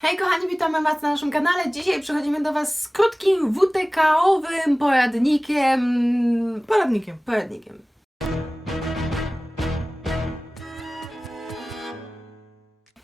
Hej kochani, witamy Was na naszym kanale. Dzisiaj przychodzimy do Was z krótkim WTK-owym poradnikiem. Poradnikiem. Poradnikiem.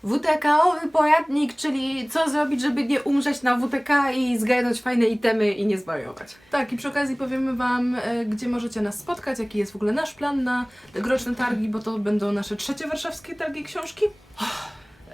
WTK-owy poradnik, czyli co zrobić, żeby nie umrzeć na WTK i zgarnąć fajne itemy i nie zwariować. Tak, i przy okazji powiemy Wam, e, gdzie możecie nas spotkać, jaki jest w ogóle nasz plan na tegoroczne targi, bo to będą nasze trzecie warszawskie targi książki.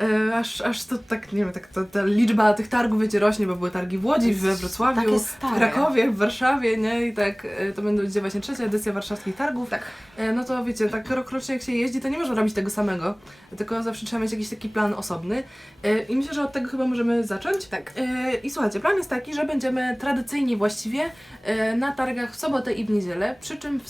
E, Aż, aż to tak, nie wiem, tak to, ta liczba tych targów, wiecie, rośnie, bo były targi w Łodzi, we Wrocławiu, w. Krakowie, w Warszawie, nie? I tak e, to będzie właśnie trzecia edycja warszawskich targów. Tak. E, No to wiecie, tak rokrocznie jak się jeździ, to nie można robić tego samego, tylko zawsze trzeba mieć jakiś taki plan osobny. E, I myślę, że od tego chyba możemy zacząć. Tak. E, I słuchajcie, plan jest taki, że będziemy tradycyjnie właściwie e, na targach w sobotę i w niedzielę, przy czym w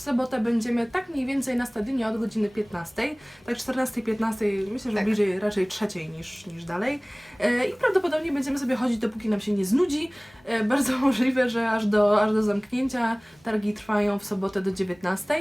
sobotę będziemy tak mniej więcej na stadionie od godziny 15, tak 14-15, myślę, że Tak. bliżej raczej trzeciej niż, niż dalej. E, I prawdopodobnie będziemy sobie chodzić, dopóki nam się nie znudzi. E, Bardzo możliwe, że aż do, aż do zamknięcia targi trwają w sobotę do 19.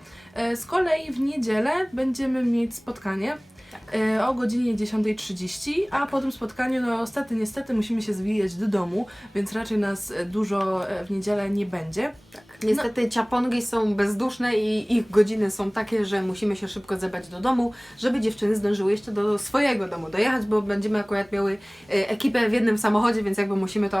E, Z kolei w niedzielę będziemy mieć spotkanie Tak. o godzinie 10.30, a po tym spotkaniu, no niestety, niestety musimy się zwijać do domu, więc raczej nas dużo w niedzielę nie będzie. Tak. Niestety ciapongi są bezduszne i ich godziny są takie, że musimy się szybko zebrać do domu, żeby dziewczyny zdążyły jeszcze do swojego domu dojechać, bo będziemy akurat miały e, ekipę w jednym samochodzie, więc jakby musimy to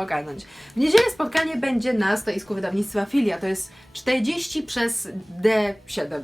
ogarnąć. W niedzielę spotkanie będzie na stoisku wydawnictwa Filia, to jest 40 przez D7.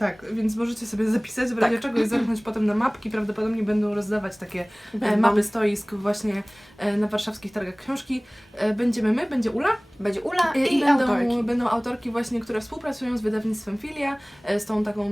Tak, więc możecie sobie zapisać w razie Tak. czego i zerknąć potem na mapki. Prawdopodobnie będą rozdawać takie e, mapy stoisk właśnie e, na warszawskich targach książki. E, będziemy my, będzie Ula Będzie Ula i, i będą, autorki. będą autorki właśnie, które współpracują z wydawnictwem Filia, e, z tą taką e,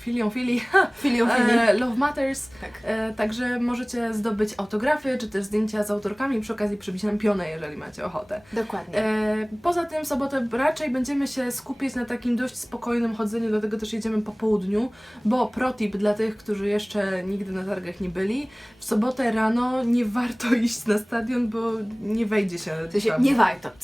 filią filii, Filią Filii. e, Love Matters. Tak. E, także możecie zdobyć autografy, czy też zdjęcia z autorkami, przy okazji przybić nam pionę, jeżeli macie ochotę. Dokładnie. E, poza tym w sobotę raczej będziemy się skupiać na takim dość spokojnym chodzeniu, dlatego też jedziemy po południu, bo protip dla tych, którzy jeszcze nigdy na targach nie byli, w sobotę rano nie warto iść na stadion, bo nie wejdzie się. W sensie nie warto. W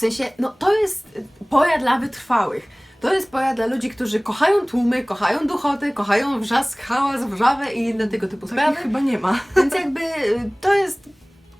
sensie, no to jest pora dla wytrwałych. To jest pora dla ludzi, którzy kochają tłumy, kochają duchoty, kochają wrzask, hałas, wrzawę i inne tego typu sprawy. Takich chyba nie ma. Więc jakby y, to jest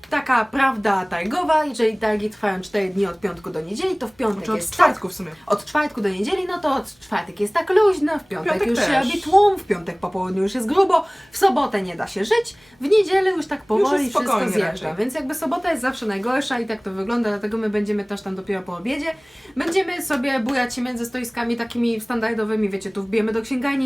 taka prawda targowa. Jeżeli targi trwają 4 dni od piątku do niedzieli, to w piątek Czy od jest tak. czwartku w sumie. Od czwartku do niedzieli, no to od czwartek jest tak luźno, w piątek, Piątek już się też. robi tłum, w piątek po południu już jest grubo, w sobotę nie da się żyć, w niedzielę już tak powoli jest wszystko zjeżdża. raczej. Więc jakby sobota jest zawsze najgorsza i tak to wygląda, dlatego my będziemy też tam dopiero po obiedzie. Będziemy sobie bujać się między stoiskami takimi standardowymi, wiecie, tu wbijemy do księgarni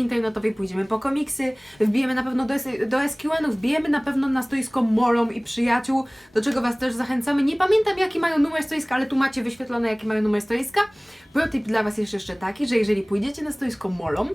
internetowej, pójdziemy po komiksy, wbijemy na pewno do, do SQN-ów, wbijemy na pewno na stoisko Molom i Przyjaciół, do czego Was też zachęcamy. Nie pamiętam jaki mają numer stoiska, ale tu macie wyświetlone jaki mają numer stoiska. Protip dla Was jest jeszcze taki, że jeżeli pójdziecie na stoisko Molom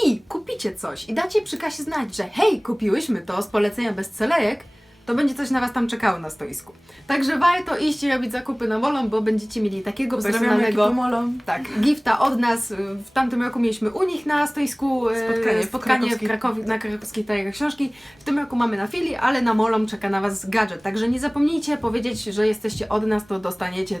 i kupicie coś i dacie przy kasie znać, że hej, kupiłyśmy to z polecenia bestsellerek, to będzie coś na Was tam czekało na stoisku. Także warto iść i robić zakupy na Molom, bo będziecie mieli takiego personalnego Molą. tak, gifta od nas. W tamtym roku mieliśmy u nich na stoisku e, Spotkanie spotkanie w Krakowie, na krakowskich targach książki. W tym roku mamy na filii, ale na Molom czeka na Was gadżet. Także nie zapomnijcie powiedzieć, że jesteście od nas, to dostaniecie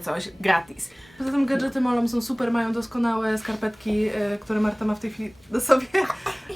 coś gratis. Poza tym gadżety Molą są super, mają doskonałe skarpetki, e, które Marta ma w tej chwili na sobie.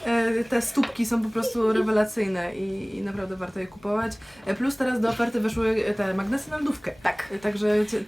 E, te stópki są po prostu rewelacyjne i, i naprawdę warto je kupować. E, plus teraz do oferty wyszły e, te magnesy na lodówkę. Tak. E, Także cie, cie,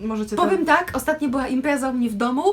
możecie tam- Powiem tak, ostatnio była impreza u mnie w domu.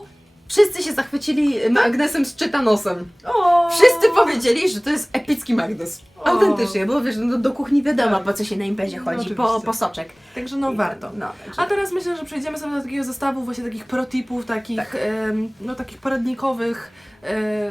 Wszyscy się zachwycili magnesem z czytanosem. O! Wszyscy powiedzieli, że to jest epicki magnes. O. Autentycznie, bo wiesz, no, do kuchni wiadomo, Tak. po co się na imprezie No, chodzi, po, oczywiście. po soczek. Także no warto. No, także- A teraz myślę, że przejdziemy sobie do takiego zestawu właśnie takich protipów, takich, Tak. em, no takich poradnikowych,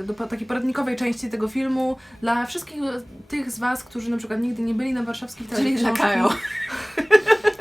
do po- takiej poradnikowej części tego filmu dla wszystkich tych z Was, którzy na przykład nigdy nie byli na warszawskich targach Czyli. Kajo.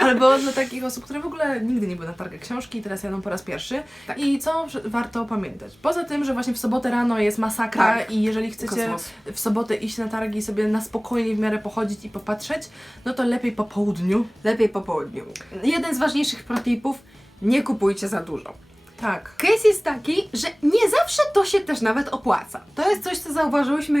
Albo dla takich osób, które w ogóle nigdy nie były na targach książki i teraz jadą po raz pierwszy. Tak. I co warto pamiętać? Poza tym, że właśnie w sobotę rano jest masakra Tak. i jeżeli chcecie Kosmos. w sobotę iść na targi i sobie na spokojnie w miarę pochodzić i popatrzeć, no to lepiej po południu. Lepiej po południu. Jeden z ważniejszych protipów, nie kupujcie za dużo. Tak. Case jest taki, że nie zawsze to się też nawet opłaca. To jest coś, co zauważyłyśmy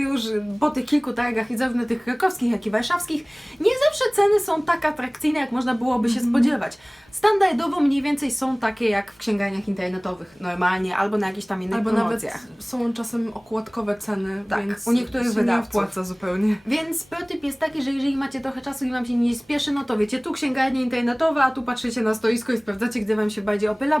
już po tych kilku targach i zarówno tych krakowskich, jak i warszawskich. Nie zawsze ceny są tak atrakcyjne, jak można byłoby się spodziewać. Standardowo mniej więcej są takie jak w księgarniach internetowych normalnie, albo na jakichś tam innych Albo promocjach. nawet są czasem okładkowe ceny, Tak, więc u niektórych wydawców. nie opłaca zupełnie. Więc protyp jest taki, że jeżeli macie trochę czasu i wam się nie spieszy, no to wiecie, tu księgarnia internetowa, a tu patrzycie na stoisko i sprawdzacie, gdzie wam się bardziej opyla,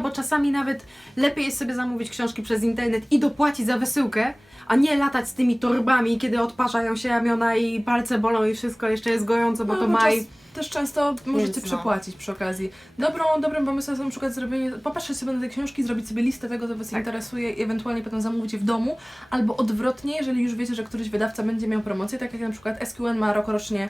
bo czasami nawet lepiej jest sobie zamówić książki przez internet i dopłacić za wysyłkę, a nie latać z tymi torbami, kiedy odparzają się ramiona i palce bolą i wszystko jeszcze jest gorąco, bo No, to maj. czas, też często możecie Więc no. przepłacić przy okazji. Dobrą, dobrym pomysłem jest na przykład zrobienie, popatrzeć sobie na te książki, zrobić sobie listę tego, co Was Tak. interesuje i ewentualnie potem zamówić je w domu, albo odwrotnie, jeżeli już wiecie, że któryś wydawca będzie miał promocję, tak jak na przykład SQN ma rokorocznie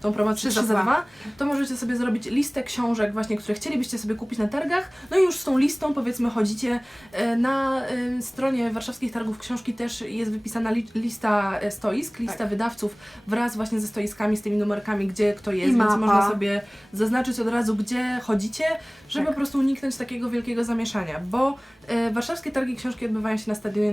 tą promocję 3 Trzy za za dwa. 2, to możecie sobie zrobić listę książek właśnie, które chcielibyście sobie kupić na targach, no i już z tą listą powiedzmy chodzicie e, na e, stronie warszawskich targów książki też jest wypisana li, lista e, stoisk, lista Tak. wydawców wraz właśnie ze stoiskami, z tymi numerkami, gdzie kto jest, I więc mapa. można sobie zaznaczyć od razu, gdzie chodzicie, żeby Tak. po prostu uniknąć takiego wielkiego zamieszania, bo e, warszawskie targi książki odbywają się na Stadionie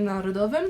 Narodowym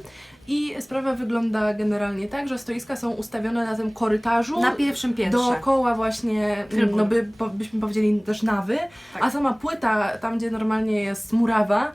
i sprawa wygląda generalnie tak, że stoiska są ustawione na tym korytarzu Na pierwszym piętrze. dookoła właśnie, Trybun. no by, po, byśmy powiedzieli też nawy, Tak. a sama płyta, tam gdzie normalnie jest murawa,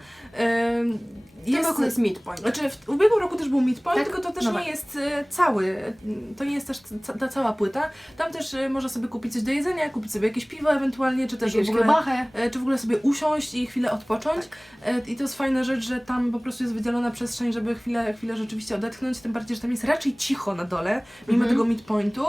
W tym roku jest midpoint. znaczy w ubiegłym roku też był midpoint, Tak? tylko to też No nie tak. jest e, cały, e, to nie jest też ca- ta cała płyta. Tam też e, można sobie kupić coś do jedzenia, kupić sobie jakieś piwo ewentualnie, czy też Jakieś w ogóle, czy w ogóle sobie usiąść i chwilę odpocząć. E, I to jest fajna rzecz, że tam po prostu jest wydzielona przestrzeń, żeby chwilę, chwilę rzeczywiście odetchnąć, tym bardziej, że tam jest raczej cicho na dole, mimo Mhm. tego midpointu,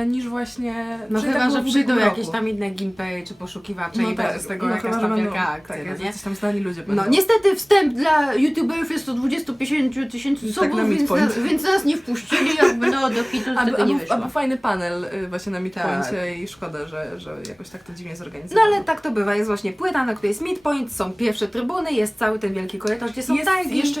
niż właśnie... No chyba, tak było że przyjdą jakieś tam inne gimpy czy poszukiwacze i będzie z tego no jakaś chyba, tam wielka akcja, tak, no nie? tam znani ludzie No będą. niestety wstęp dla youtuberów jest to 25 tysięcy Tak, subów, na więc, midpoint. nas, więc nas nie wpuścili, jakby no do kitu Albo, niestety nie albo, wyszło. albo fajny panel y, właśnie na midpoincie Tak. i szkoda, że, że jakoś tak to dziwnie No zorganizowano. ale tak to bywa, jest właśnie płyta, na której jest midpoint, są pierwsze trybuny, jest cały ten wielki korytarz, gdzie są jest targi jeszcze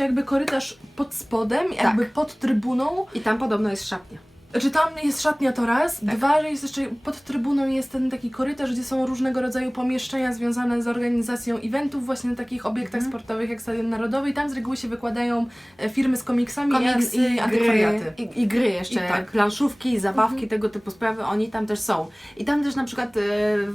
jakby korytarz pod spodem, jakby pod trybuną. i tam podobno jest szatnia. Czy tam jest szatnia to raz? Tak. Dwa, że jest jeszcze pod trybuną jest ten taki korytarz, gdzie są różnego rodzaju pomieszczenia związane z organizacją eventów właśnie na takich obiektach Mhm. sportowych jak Stadion Narodowy i tam z reguły się wykładają e, firmy z komiksami Komiksy, i, i antykwariaty. gry, i, i gry jeszcze, I tak. planszówki, zabawki, Mhm. tego typu sprawy, oni tam też są. I tam też na przykład e,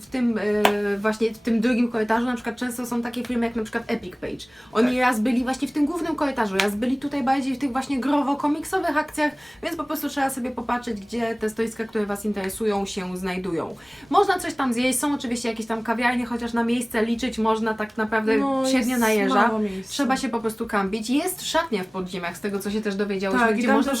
w tym e, właśnie w tym drugim korytarzu na przykład często są takie firmy jak na przykład Epic Page. Oni Tak. raz byli właśnie w tym głównym korytarzu, raz byli tutaj bardziej w tych właśnie growo-komiksowych akcjach, więc po prostu trzeba sobie popatrzeć, gdzie te stoiska, które Was interesują się znajdują. Można coś tam zjeść, są oczywiście jakieś tam kawiarnie, chociaż na miejsce liczyć można tak naprawdę No, średnio jest na jeża. mało miejsca. Trzeba się po prostu kampić. Jest szatnia w podziemiach, z tego co się też dowiedziałyśmy, Tak, gdzie można też-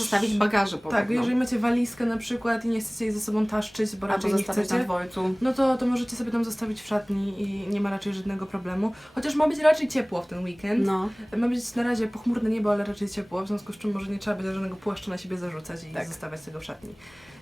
zostawić bagaże podobno. Tak, jeżeli macie walizkę na przykład i nie chcecie jej ze sobą taszczyć, bo raczej nie zostawić na chcecie, dworcu. no to, to możecie sobie tam zostawić w szatni i nie ma raczej żadnego problemu. Chociaż ma być raczej ciepło w ten weekend. No. Ma być na razie pochmurne niebo, ale raczej ciepło, w związku z czym może nie trzeba będzie żadnego płaszczu na siebie zarzucać i Tak. zostawiać szatni.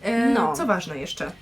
E, No. Co ważne jeszcze?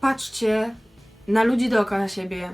Patrzcie na ludzi dookoła siebie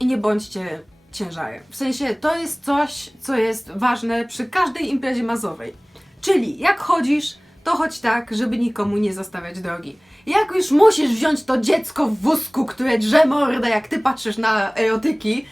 i nie bądźcie ciężarem. W sensie to jest coś, co jest ważne przy każdej imprezie mazowej. Czyli jak chodzisz, to chodź tak, żeby nikomu nie zostawiać drogi. Jak już musisz wziąć to dziecko w wózku, które drze mordę, jak ty patrzysz na erotyki,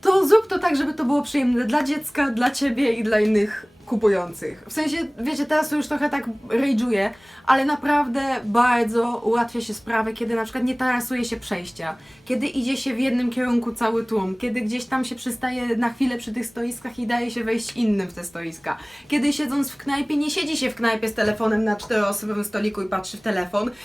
to zrób to tak, żeby to było przyjemne dla dziecka, dla ciebie i dla innych kupujących. W sensie, wiecie, teraz to już trochę tak rage'uję, ale naprawdę bardzo ułatwia się sprawę, kiedy na przykład nie tarasuje się przejścia, kiedy idzie się w jednym kierunku cały tłum, kiedy gdzieś tam się przystaje na chwilę przy tych stoiskach i daje się wejść innym w te stoiska, kiedy siedząc w knajpie nie siedzi się w knajpie z telefonem na czteroosobowym stoliku i patrzy w telefon,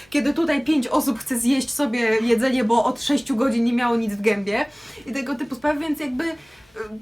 kiedy tutaj pięć osób chce zjeść sobie jedzenie, bo od sześciu godzin nie miało nic w gębie i tego typu sprawy, więc jakby y,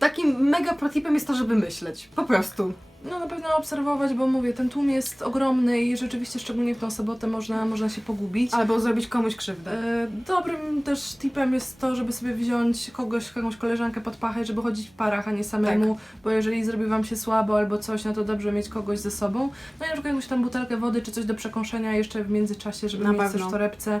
takim mega protipem jest to, żeby myśleć. Po prostu. No na pewno obserwować, bo mówię, ten tłum jest ogromny i rzeczywiście szczególnie w tą sobotę można, można się pogubić. Albo zrobić komuś krzywdę. E, Dobrym też tipem jest to, żeby sobie wziąć kogoś, jakąś koleżankę pod pachę, żeby chodzić w parach, a nie samemu, bo jeżeli zrobi Wam się słabo albo coś, no to dobrze mieć kogoś ze sobą. No i na przykład jakąś tam butelkę wody czy coś do przekąszenia jeszcze w międzyczasie, żeby Na mieć pewno. coś w torebce,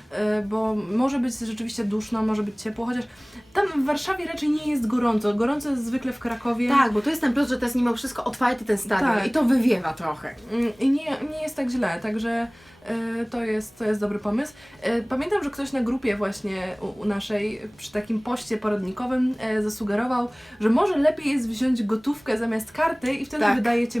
e, bo może być rzeczywiście duszno, może być ciepło, chociaż tam w Warszawie raczej nie jest gorąco. Gorąco jest zwykle w Krakowie. Tak, bo to jest ten plus, że to jest mimo wszystko otwarty ten stadion Tak. i to wywiewa trochę. Mm, I nie, nie jest tak źle, także E, To jest, to jest dobry pomysł. E, Pamiętam, że ktoś na grupie właśnie u, u naszej przy takim poście poradnikowym e, zasugerował, że może lepiej jest wziąć gotówkę zamiast karty i wtedy Tak. wydajecie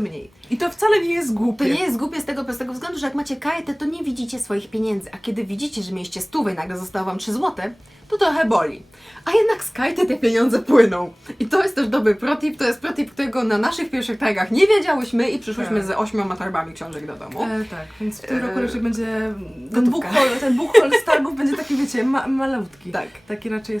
mniej. I to wcale nie jest głupie. To nie jest głupie z tego prostego względu, że jak macie kajetę, to nie widzicie swoich pieniędzy, a kiedy widzicie, że mieliście stówę i nagle zostało wam 3 złote, to trochę boli. A jednak z kajty te pieniądze płyną. I to jest też dobry protip, to jest protip, którego na naszych pierwszych targach nie wiedziałyśmy i przyszłyśmy Tak. z ośmioma torbami książek do domu. E, tak, więc w tym roku E, raczej będzie ten buchol, ten buchol z targów będzie taki, wiecie, ma, malutki. Tak. Taki raczej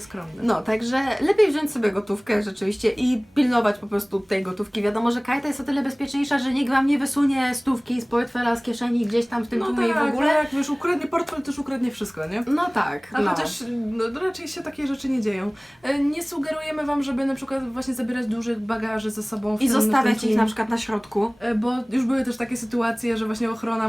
skromny. No, także lepiej wziąć sobie gotówkę rzeczywiście i pilnować po prostu tej gotówki. Wiadomo, że kajta jest o tyle bezpieczniejsza, że nikt wam nie wysunie stówki z portfela, z kieszeni gdzieś tam w tym no tłumie tak, i w ogóle. jak wiesz, ukradnie portfel, też ukradnie wszystko, nie? No tak, A no. chociaż no, raczej się takie rzeczy nie dzieją. E, Nie sugerujemy Wam, żeby na przykład właśnie zabierać dużych bagaży ze sobą. w I zostawiać ich na przykład na środku. E, Bo już były też takie sytuacje, że właśnie ochrona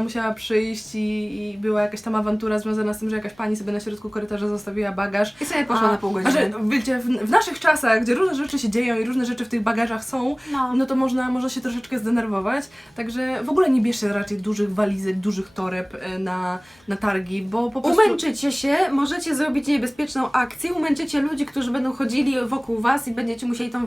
musiała przyjść i, i była jakaś tam awantura związana z tym, że jakaś pani sobie na środku korytarza zostawiła bagaż. I sobie poszła A- na pół A godziny. że wiecie, w, w naszych czasach, gdzie różne rzeczy się dzieją i różne rzeczy w tych bagażach są, No. no to można, można się troszeczkę zdenerwować. Także w ogóle nie bierzcie raczej dużych walizek, dużych toreb e, na, na targi, bo po prostu... Umęczycie się, możecie zrobić niebezpieczną akcję, umęczycie ludzi, którzy będą chodzili wokół Was i będziecie musieli tą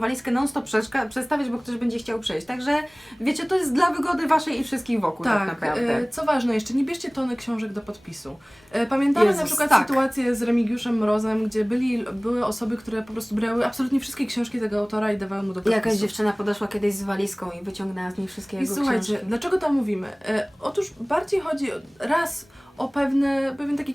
walizkę non-stop przestawiać, bo ktoś będzie chciał przejść. Także wiecie, to jest dla wygody Waszej i wszystkich wokół tak, Tak, naprawdę. e, co ważne jeszcze, nie bierzcie tony książek do podpisu. E, Pamiętamy Jezus, na przykład tak. sytuację z Remigiuszem Mrozem, gdzie byli, były osoby, które po prostu brały absolutnie wszystkie książki tego autora i dawały mu do podpisu. Jakaś dziewczyna podeszła kiedyś z walizką i wyciągnęła z niej wszystkie I jego słuchajcie, książki. dlaczego to mówimy? E, otóż bardziej chodzi o- raz o pewne, pewien taki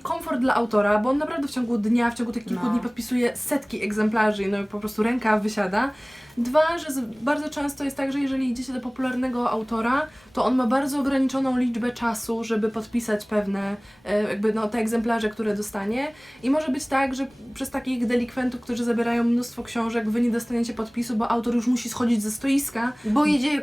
komfort dla autora, bo on naprawdę w ciągu dnia, w ciągu tych kilku No. dni podpisuje setki egzemplarzy i no po prostu ręka wysiada. Dwa, że bardzo często jest tak, że jeżeli idziecie do popularnego autora, to on ma bardzo ograniczoną liczbę czasu, żeby podpisać pewne e, jakby no, te egzemplarze, które dostanie. I może być tak, że przez takich delikwentów, którzy zabierają mnóstwo książek, wy nie dostaniecie podpisu, bo autor już musi schodzić ze stoiska, Bo idzie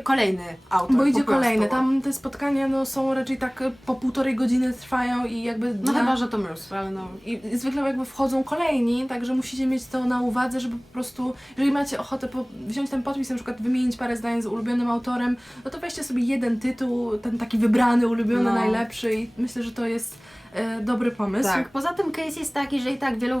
kolejny autor. bo idzie kolejny. Tam te spotkania no, są raczej tak e, po półtorej godziny trwają i jakby. No dla- chyba, że to mnóstwo, ale no. I i zwykle jakby wchodzą kolejni, także musicie mieć to na uwadze, żeby po prostu, jeżeli macie ochotę po, wziąć ten podpis, na przykład wymienić parę zdań z ulubionym autorem, no to weźcie sobie jeden tytuł, ten taki wybrany, ulubiony, No. najlepszy i myślę, że to jest e, dobry pomysł. Tak, poza tym case jest taki, że i tak wielu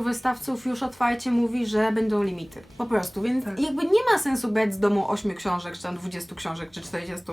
wystawców już otwarcie mówi, że będą limity. Po prostu, więc Tak. jakby nie ma sensu brać z domu 8 książek, czy tam 20 książek, czy 40,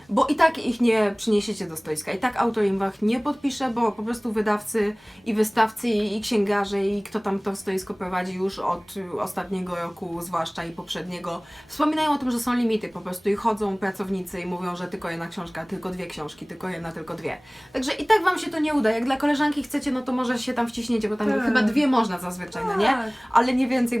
bo i tak ich nie przyniesiecie do stoiska. I tak autor im wach nie podpisze, bo po prostu wydawcy i wystawcy i, księgarze i kto tam to stoisko prowadzi już od ostatniego roku, zwłaszcza i poprzedniego, wspominają o tym, że są limity po prostu i chodzą pracownicy i mówią, że tylko jedna książka, tylko dwie książki, tylko jedna, tylko dwie. Także i tak Wam się to nie uda. Jak dla koleżanki chcecie, no to może się tam wciśniecie, bo tam Tak. chyba dwie można zazwyczaj, no nie? Tak. Ale nie więcej,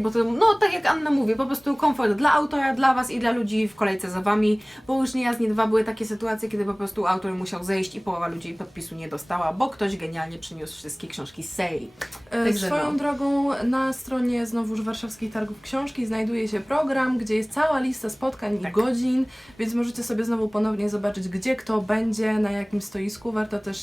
bo to, no tak jak Anna mówi, po prostu komfort dla autora, dla Was i dla ludzi w kolejce za Wami, bo już nie raz, nie dwa były takie sytuacje, kiedy po prostu autor musiał zejść i połowa ludzi podpisu nie dostała, bo ktoś genialnie przyniósł wszystkie książki z serii. E, Także Swoją no. drogą na stronie znowuż Warszawskich Targów Książki znajduje się program, gdzie jest cała lista spotkań Tak. i godzin, więc możecie sobie znowu ponownie zobaczyć, gdzie kto będzie, na jakim stoisku. Warto też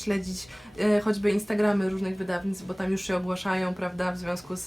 śledzić e, choćby Instagramy różnych wydawnictw, bo tam już się ogłaszają, prawda, w związku z,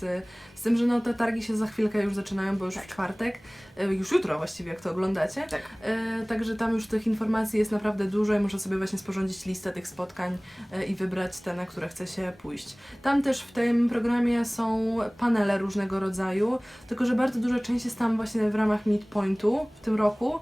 z tym, że no, te targi się za chwilkę już zaczynają, bo już w czwartek, e, już jutro właściwie, jak to oglądacie. Tak. E, także tam już tych informacji jest naprawdę dużo i można sobie właśnie sporządzić listę tych spotkań e, i wybrać te, na które chce się pójść. Tam też w tym programie są panele różnego rodzaju, tylko że bardzo duża część jest tam właśnie w ramach Midpointu w tym roku.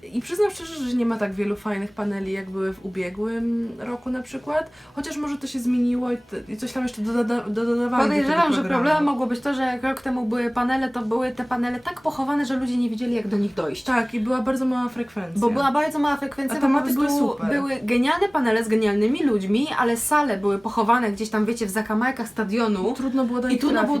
I przyznam szczerze, że nie ma tak wielu fajnych paneli, jak były w ubiegłym roku na przykład. Chociaż może to się zmieniło i, i coś tam jeszcze doda, dodawali do Podejrzewam, tego że problemem mogło być to, że jak rok temu były panele, to były te panele tak pochowane, że ludzie nie wiedzieli jak do nich dojść. Tak, i była bardzo mała frekwencja. Bo była bardzo mała frekwencja, A bo po tematy prostu były super. były genialne panele z genialnymi ludźmi, ale sale były pochowane gdzieś tam, wiecie, w zakamarkach stadionu. Trudno było do I nich trudno było do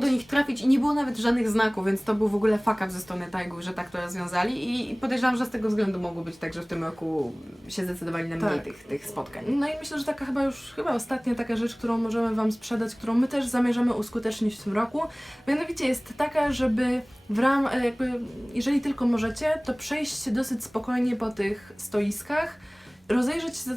trafić. nich trafić i nie było nawet żadnych znaków, więc to był w ogóle fuck up ze strony Tajgu, że tak to rozwiązali i podejrzewam, że z tego względu mogło być tak, że w tym roku się zdecydowali na mniej Tak. tych, tych spotkań. No i myślę, że taka chyba już chyba ostatnia taka rzecz, którą możemy Wam sprzedać, którą my też zamierzamy uskutecznić w tym roku, mianowicie jest taka, żeby w ram, e, jakby, jeżeli tylko możecie, to przejść dosyć spokojnie po tych stoiskach rozejrzeć się za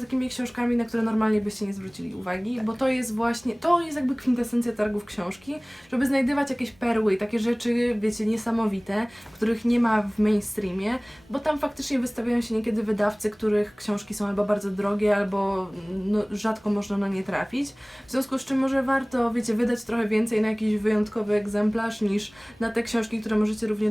takimi książkami, na które normalnie byście nie zwrócili uwagi, bo to jest właśnie, to jest jakby kwintesencja targów książki, żeby znajdywać jakieś perły i takie rzeczy, wiecie, niesamowite, których nie ma w mainstreamie, bo tam faktycznie wystawiają się niekiedy wydawcy, których książki są albo bardzo drogie, albo no, rzadko można na nie trafić. W związku z czym może warto, wiecie, wydać trochę więcej na jakiś wyjątkowy egzemplarz niż na te książki, które możecie równie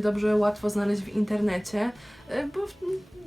dobrze łatwo znaleźć w internecie. Bo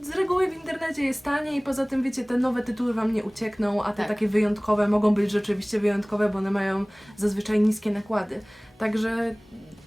z reguły w internecie jest taniej i poza tym, wiecie, te nowe tytuły Wam nie uciekną, a te Tak. takie wyjątkowe mogą być rzeczywiście wyjątkowe, bo one mają zazwyczaj niskie nakłady. Także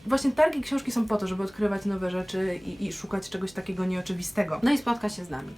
właśnie targi książki są po to, żeby odkrywać nowe rzeczy i, i szukać czegoś takiego nieoczywistego. No i spotka się z nami.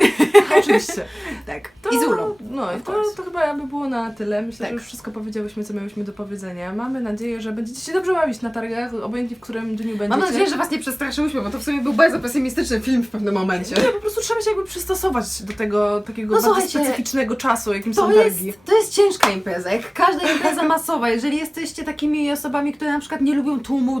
Oczywiście. Tak. To, I z Ulą. No, to, to chyba by było na tyle. Myślę, Tak. że już wszystko powiedziałyśmy, co miałyśmy do powiedzenia. Mamy nadzieję, że będziecie się dobrze bawić na targach, obojętnie w którym dniu będziecie. Mam nadzieję, że Was nie przestraszyłyśmy, bo to w sumie był bardzo pesymistyczny film w pewnym momencie. Nie, po prostu trzeba się jakby przystosować do tego takiego No bardzo specyficznego czasu, jakim są jest, targi. to jest ciężka impreza, jak każda impreza masowa. Jeżeli jesteście takimi osobami, które na przykład nie lubią tłumu,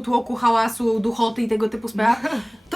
tłoku, hałasu, duchoty i tego typu spraw,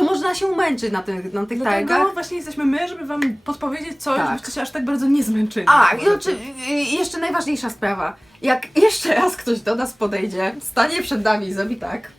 to można się umęczyć na, tych na tych targach. Dlatego właśnie jesteśmy my, żeby wam podpowiedzieć coś, Tak. żebyście się aż tak bardzo nie zmęczyli. A, i oczy, i jeszcze najważniejsza sprawa. Jak jeszcze raz ktoś do nas podejdzie, stanie przed nami i zrobi tak.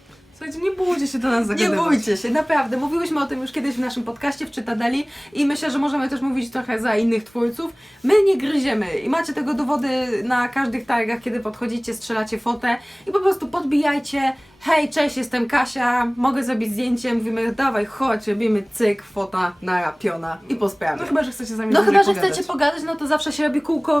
Słuchajcie, nie bójcie się do nas Nie zagadywać. bójcie się, naprawdę. Mówiłyśmy o tym już kiedyś w naszym podcaście w Czytadeli i myślę, że możemy też mówić trochę za innych twórców. My nie gryziemy i macie tego dowody na każdych targach, kiedy podchodzicie, strzelacie fotę i po prostu podbijajcie. Hej, cześć, jestem Kasia, mogę zrobić zdjęcie. Mówimy, dawaj, chodź, robimy cyk, fota, na piona i po sprawie. No chyba, że chcecie z nami No chyba, że pogadać. chcecie pogadać, no to zawsze się robi kółko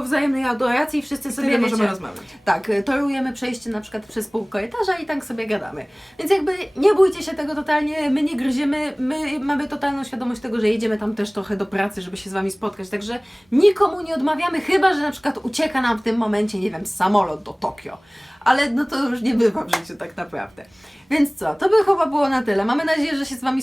wzajemnej adoracji i wszyscy sobie Tyle możemy wiecie, rozmawiać. tak, y, torujemy przejście na przykład przez pół korytarza i tak sobie gadamy. Więc jakby nie bójcie się tego totalnie, my nie gryziemy, my mamy totalną świadomość tego, że jedziemy tam też trochę do pracy, żeby się z Wami spotkać, także nikomu nie odmawiamy, chyba, że na przykład ucieka nam w tym momencie, nie wiem, samolot do Tokio. Ale no to już nie bywa w życiu tak naprawdę. Więc co, to by chyba było na tyle. Mamy nadzieję, że się z Wami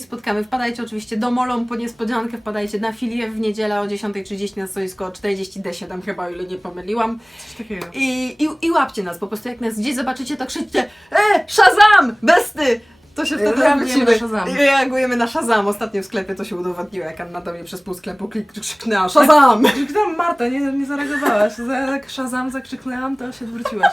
spotkamy. Wpadajcie oczywiście do Molą po niespodziankę, wpadajcie na filię w niedzielę o 10.30 na stoisko 40D7 chyba, o ile nie pomyliłam. Coś takiego. I, i, I łapcie nas, po prostu jak nas gdzieś zobaczycie, to krzyczcie E, Shazam! Besty! To się wtedy Reagujemy na Shazam. Reagujemy na Shazam. Ostatnio w sklepie to się udowodniło, jak Anna do mnie przez pół sklepu klik- krzyknęła Shazam! Krzyknęłam Marta, nie, nie zareagowałaś. Za- Jak Shazam zakrzyknęłam, to się odwróciłaś.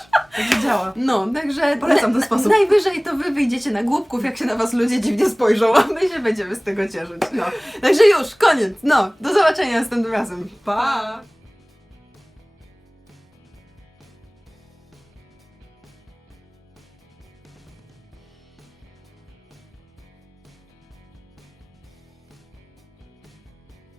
Tak działa. No, także Polecam ten sposób. najwyżej to wy wyjdziecie na głupków, jak się na was ludzie dziwnie spojrzą, a my się będziemy z tego cieszyć. No. Także już, koniec. No, do zobaczenia następnym razem. Pa!